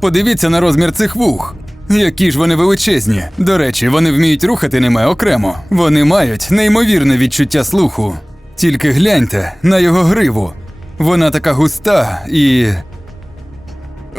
Подивіться на розмір цих вух. Які ж вони величезні. До речі, вони вміють рухати ними окремо. Вони мають неймовірне відчуття слуху. Тільки гляньте на його гриву. Вона така густа і.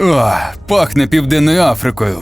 О, пахне Південною Африкою.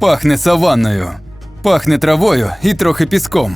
Пахне саванною. Пахне травою і трохи піском.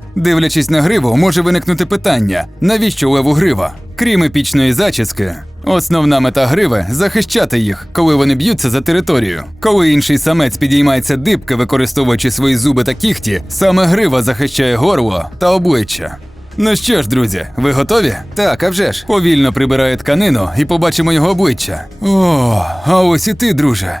Дивлячись на гриву, може виникнути питання: навіщо леву грива? Крім епічної зачіски, основна мета гриви захищати їх, коли вони б'ються за територію. Коли інший самець підіймається дибки, використовуючи свої зуби та кіхті, саме грива захищає горло та обличчя. Ну що ж, друзі, ви готові? Так, а вже ж. Повільно прибирає тканину і побачимо його обличчя. О, а ось і ти, друже.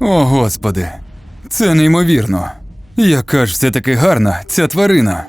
О, господи, це неймовірно. Яка ж все таки гарна ця тварина.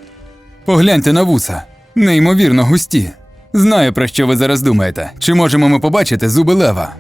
Погляньте на вуса. Неймовірно густі. Знаю, про що ви зараз думаєте. Чи можемо ми побачити зуби лева?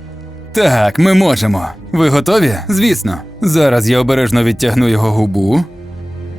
Так, ми можемо. Ви готові? Звісно. Зараз я обережно відтягну його губу.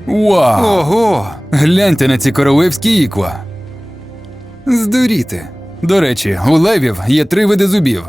Вау! Ого! Гляньте на ці королевські ікла. Здуріти. До речі, у левів є три види зубів.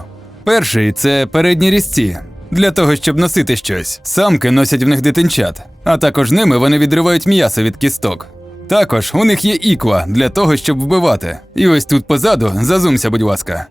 Перший це передні різці. Для того, щоб носити щось, самки носять в них дитинчат, а також ними вони відривають м'ясо від кісток. Також у них є ікла для того, щоб вбивати. І ось тут позаду зазумся, будь ласка.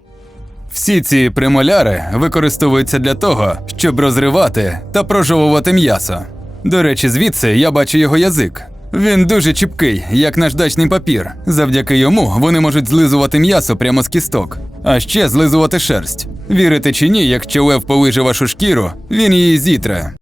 Всі ці премоляри використовуються для того, щоб розривати та прожовувати м'ясо. До речі, звідси я бачу його язик. Він дуже чіпкий, як наждачний папір. Завдяки йому вони можуть злизувати м'ясо прямо з кісток, а ще злизувати шерсть. Вірите чи ні, якщо лев полиже вашу шкіру, він її зітре.